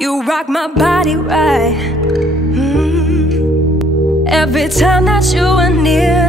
You rock my body right. Mm -hmm. Every time that you are near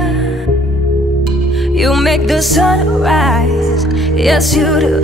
You make the sun rise Yes you do.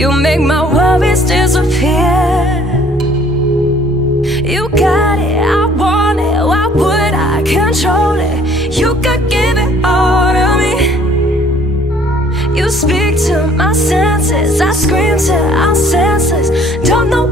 You make my worries disappear. You got it, I want it. Why would I control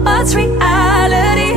what's reality.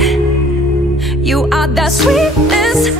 You are the sweetest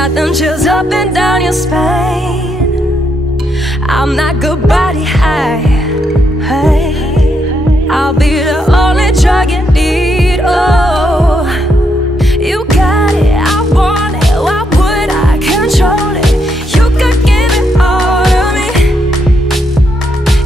Got them chills up and down your spine. I'm not good body high. Hey. I'll be the only drug you need. Oh, you got it, I want it. Why would I control it? You could give it all to me.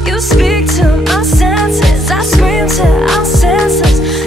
You speak to my senses. I scream to I'm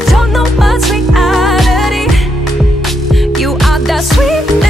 Don't know what's reality. You are that sweet